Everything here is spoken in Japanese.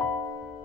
あ!